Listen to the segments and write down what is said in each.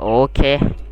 โอเค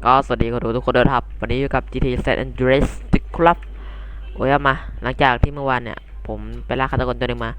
ก็สวัสดีคนดูทุกคนด้วยนะครับ วันนี้อยู่กับ GT San Andreas ครับโอ้ยมา หลังจากที่เมื่อวานเนี่ย ผมไปล่าฆาตกรตัวหนึงมา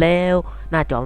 แล้วหน้าจอ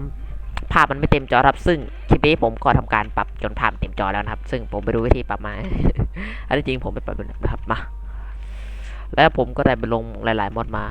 ภาพมันไม่เต็มจอครับ ซึ่งคลิปนี้ผมก็ทำการปรับจนภาพเต็มจอแล้วนะครับ ซึ่งผมไปดูวิธีปรับมา อันที่จริงผมไปปรับดูนะครับมา แล้วผมก็ได้ไปลงหลาย ๆ มอดมา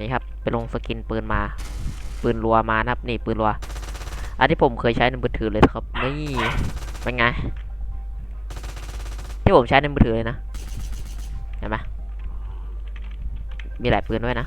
นี่ครับ ไปลงสกินปืนมา ปืนรัวมานะครับ นี่ปืนรัว อันที่ผมเคยใช้ในมือถือเลยครับ นี่ เป็นไง ที่ผมใช้ในมือถือเลยนะ เห็นไหมมีหลายปืนด้วยนะ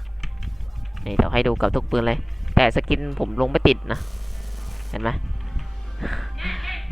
นี่เดี๋ยวให้ดูกับทุกปืนเลย แต่สกินผมลงไม่ติดนะ เห็นไหม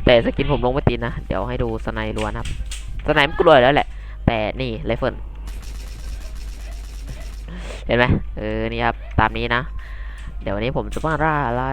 แต่สกินผมลงไม่ติดนะ เดี๋ยวให้ดูสไนรัวนะครับ สไนมันก็รวยแล้วแหละ แต่นี่ไรเฟิลเห็นไหมเออ นี่ครับ ตามนี้นะ เดี๋ยววันนี้ผมจะมาล่าอะไร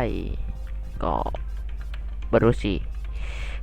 ก็บรูชี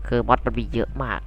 คือมอดมันมีเยอะมาก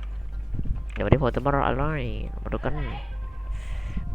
เดี๋ยววันนี้ผมจะมาล่าอะไรมาดูกัน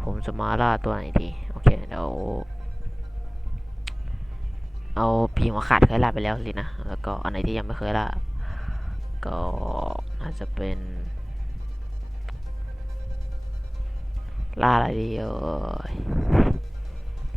ผมจะมาล่าตัวไหนดี โอเคเดี๋ยวเอาพีหัวขาดเคยล่าไปแล้วสินะ แล้วก็อันไหนที่ยังไม่เคยล่า ก็อาจจะเป็นล่าอะไรดีเอ่ย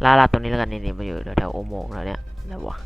ล่าล่าตัวนี้แล้วกันนี่นี่มาอยู่แถวโอโมงแล้วเนี่ยแล้ววะ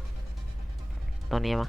ตรงนี้มั้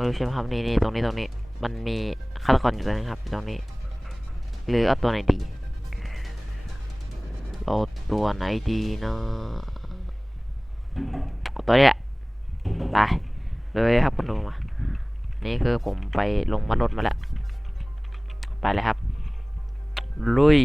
ไม่รู้ใช่ไหมครับนี่นี่ตรงนี้ตรงนี้ มันมีฆาตกรอยู่ตรงนี้ครับตรงนี้ หรือเอาตัวไหนดีเอาตัวไหนดีนะเอาตัวนี้แหละไปเลยครับคุณดูมา นี่คือผมไปลงมารถมาแล้ว ไปเลยครับ ลุย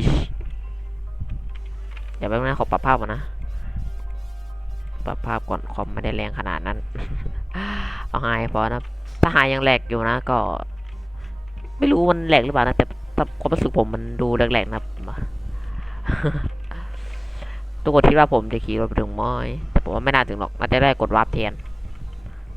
เดี๋ยวแป๊บนึงนะขอปรับภาพก่อนนะ ปรับภาพก่อนคอมไม่ได้แรงขนาดนั้น เอาไฮพอนะ ถ้ารยังแหลกอยู่นะก็ ไม่รู้มันแหลกหรือเปล่านะแต่ความรู้สึกผมมันดูแหลกๆนะครับทุกคนคิดว่าผมจะขี่รถไปถึงมอย แต่ผมว่าไม่น่าถึงหรอกน่าจะได้กดวาร์ปแทน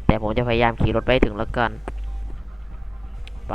แต่ผมจะพยายามขี่รถไปถึงแล้วกันไป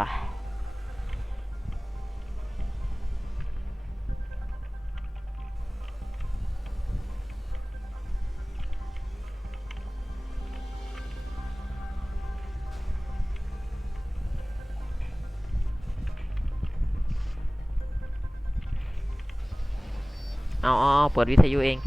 เอาเอาเปิดวิทยุเอง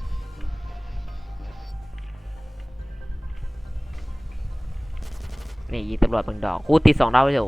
นี่ยิงตำรวจเบิ่งดอกครูติดสองดาวเร็ว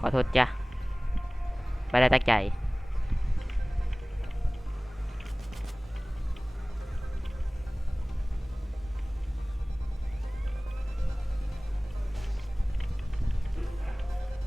ขอโทษจ้ะไม่ได้ตั้งใจ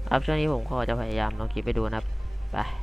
ครับช่วงนี้ผมก็จะพยายามลองคลิปไปดูนะครับ ไป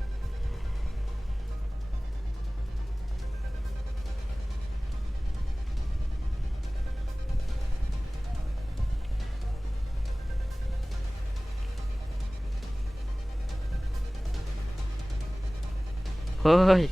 เฮ้ย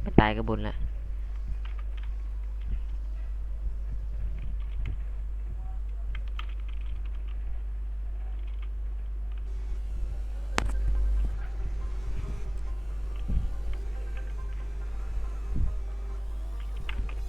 ไม่ตายก็บุญละ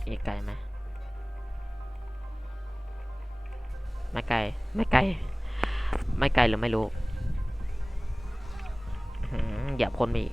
อีกไกลไหมไม่ไกล ไม่ไกล ไม่ไกลหรือไม่รู้ เหยียบคนไปอี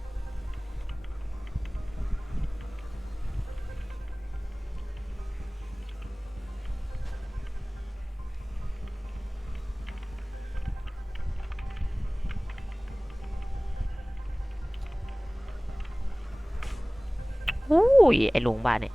อุ้ยไอ้ลุงบ้านเนี่ย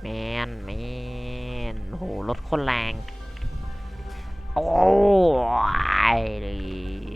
แมนแมนโหรถคนแรง โอ้ยดิไข่ห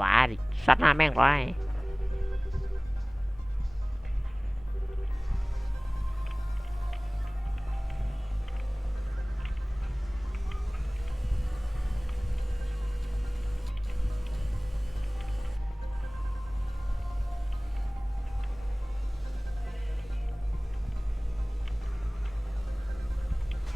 วาดิซัดหน้าแม่งไร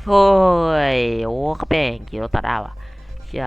เฮ้ยโอ้เขาเป็นกี่รถตัดเอาอะเชี่ย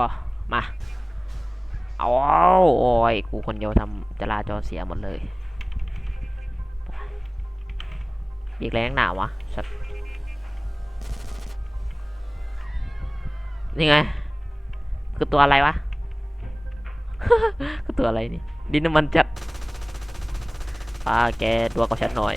อมาเอาโอ้ยกูคนเดียวทำจราจรเสียหมดเลยอีกแรงหนาวะสัตว์นี่ไง คือตัวอะไรวะ คือตัวอะไรนี่ ดินน้ำมันจัดปาแกตัวกับฉันหน่อย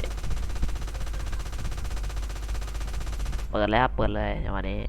เปิดแล้วเปิดเลยจังหวะนี้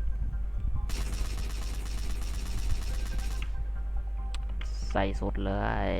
ใส่สุดเลย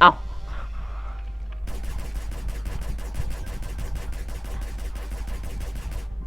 เอ้า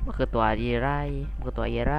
มันคือตัวยีไรมันคือตัวยีไร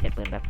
เห็นปืนแบบ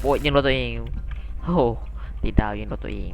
โอ้ยยิงรถตัวเอง โอ้โหติดดาวยิงรถตัวเอง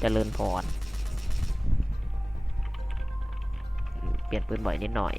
เจริญพร เปลี่ยนปืนบ่อยนิดหน่อย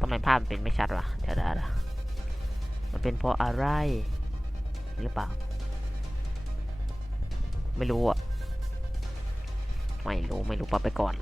ทำไมภาพมันเป็นไม่ชัดวะเดี๋ยวเดี๋ยวมันเป็นเพราะอะไร หรือเปล่า ไม่รู้อะ ไม่รู้ไม่รู้ปไปก่อน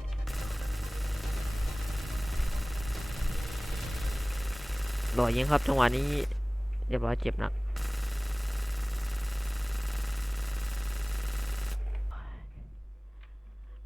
รอยยิงครับจังหวะนี้เรียบร้อยเจ็บหนัก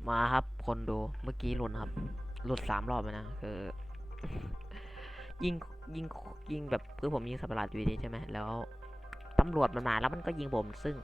มาครับคนดูเมื่อกี้หลุดครับหลุดสามรอบเลยนะคือ ยิงยิงยิงแบบคือผมยิงสัตว์ประหลาดอยู่ดีใช่ไหมแล้วตำรวจมันมาแล้วมันก็ยิงผมซึ่ง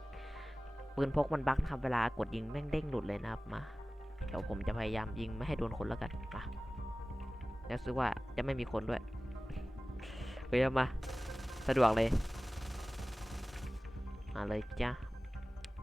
ปืนพกมันบั๊กนะครับเวลากดยิงแม่งเด้งหลุดเลยนะครับมาเดี๋ยวผมจะพยายามยิงไม่ให้โดนคนแล้วกันมาแล้วซื้อว่าจะไม่มีคนด้วยเฮ้ยมา สะดวกเลยมาเลยจ้ะ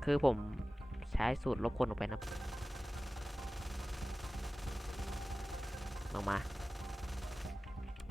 คือผมใช้สูตรลบคนออกไปนะลงมา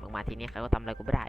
ลงมาทีนี้ใครก็ทำอะไรกูไม่ได้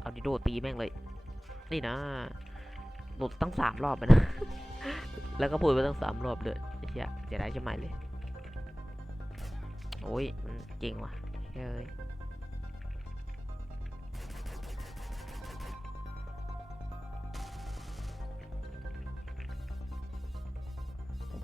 เอาดิโดตีแม่งเลย นี่นะ หลุดตั้งสามรอบไปนะ แล้วก็พูดไปตั้งสามรอบเลยไอ้เหี้ยเสียดายใช่ไหมเลย โอ้ยมันเก่งว่ะเฮ้ย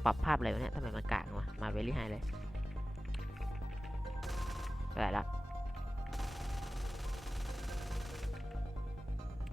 ปรับภาพอะไรวะเนี่ยทำไมมันกากวะมาเวลี่ไฮเลยไปไหนละ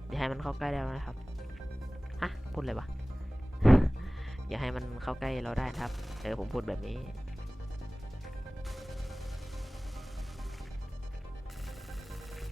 อย่าให้มันเข้าใกล้ได้ไหมครับ พูดเลยวะ อย่าให้มันเข้าใกล้เราได้ครับ เออผมพูดแบบนี้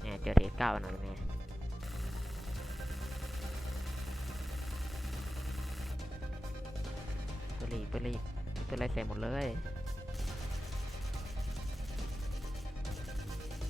เนี่ยเจอเทสเก้าหน่อยเนไงตัวลีกตัวลีกตัวไรใส่หมดเลย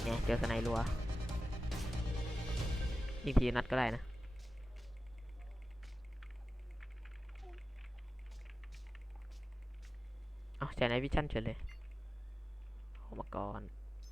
เนี่ยเจอสไนรัวยิงทีนัดก็ได้นะ เอา ใช้ในวิชั่นเฉยเลยโอ้มาก่อน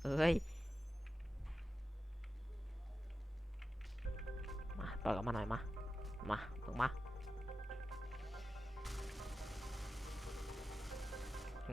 เอ้ย มาต่อยกับมาหน่อยมา มาถึงมา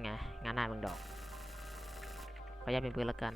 ไงงานหน้ามึงดอกขออนุญาตเป็นปืนละกัน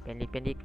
เปลี่ยนอีกเปลี่ยนอีก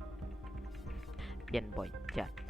เปลี่ยนบ่อยจัด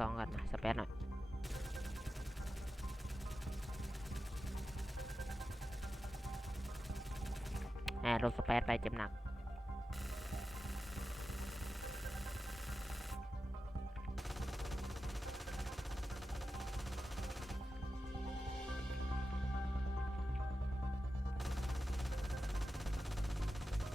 ซองกันนะสเปซหน่อยแอบลดสเปซไปเจ็บหนัก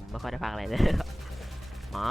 ผมไม่ค่อยได้ฟังอะไรเลยมา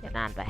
อย่านานไป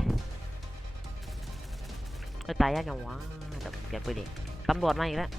เฮ้ยตายยากจังวะแต่เปลี่ยนปืนอีกตำรวจมาอีกแล้ว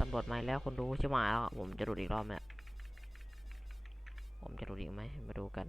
ตำรวจมาแล้วคนดูใช่ไหมแล้วผมจะดูดอีกรอบไหมผมจะดูดอีกไหมมาดูกัน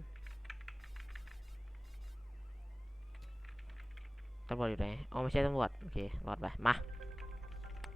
ตำรวจอยู่ไหน อ๋อไม่ใช่ตำรวจ โอเค รอดไป มา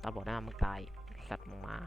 ตำรวจหน้ามึงตาย สัตว์มึงมา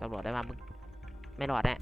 ตำรวจได้มามึง ไม่รอดแน่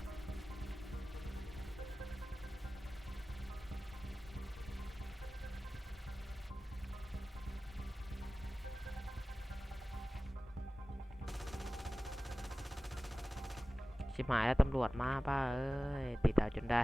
ชิบหายแล้วตำรวจมาป้าเอ้ยติดดาวจนได้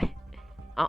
เอ้า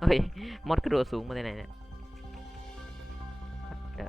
เฮ้ย มดกระโดดสูงมาจากไหนเนี่ย What the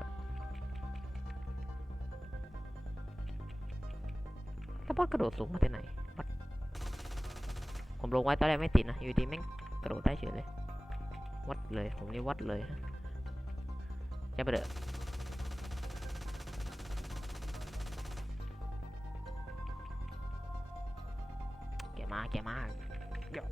แล้วมดกระโดดสูงมาจากไหน ผมลงไว้ตอนแรกไม่ติดนะ อยู่ดีแม่งกระโดดได้เฉยเลย วัดเลย ผมนี่วัดเลยใช่ปเด้อ แกมาแกมาหยอก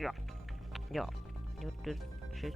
หยอกหยอกหยุดหยุดชิช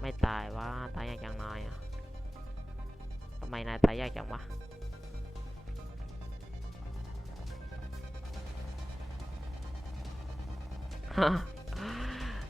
ไม่ตายว่าตายยากจังนายอะทำไมนายตายยากจังวะ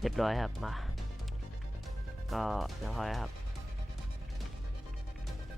เรียบร้อยครับมา ก็เรียบร้อยครับ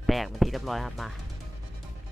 แตกเป็นที่เรียบร้อยครับมา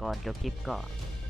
ก่อนจบคลิปก็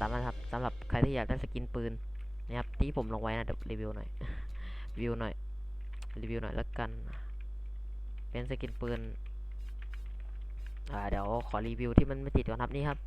ตามนั้นครับสำหรับใครที่อยากได้สกินปืนนะครับที่ผมลงไว้นะเดี๋ยวรีวิวหน่อยรีวิวหน่อยรีวิวหน่อยแล้วกัน เป็นสกินปืนอ่าเดี๋ยวขอรีวิวที่มันไม่ติดก่อนครับนี่ครับ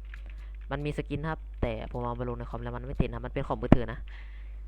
มันมีสกินครับ แต่ผมเอาไปลงในคอมแล้วมันไม่ติดนะมันเป็นคอมมือถือนะ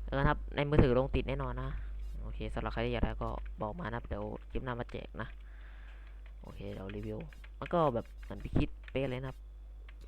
เออครับในมือถือลงติดแน่นอนนะโอเคสำหรับใครที่อยากได้ก็บอกมานะเดี๋ยวคลิปหน้ามาแจกนะโอเคเดี๋ยวรีวิวมันก็แบบเหมือนพี่คิดเป๊ะเลยนะครับ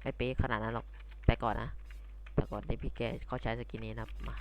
ไม่เป๊ะขนาดนั้นหรอก แต่ก่อนนะ แต่ก่อนที่พี่แกเขาใช้สกินนี้นะครับมา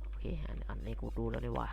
โอเค อันนี้กูดูแล้วนี่ว่า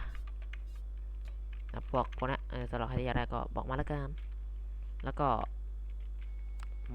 นะพวกพวกนี้เออสำหรับใครที่อยากได้ก็บอกมาแล้วกัน แล้วก็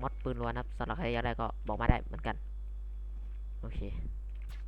มอดปืนล้วนนะสำหรับใครที่อยากได้ก็บอกมาได้เหมือนกัน โอเค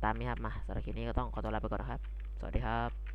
ตามนี้ครับมาสำหรับคลิปนี้ก็ต้องขอตัวลาไปก่อนนะครับ สวัสดีครับ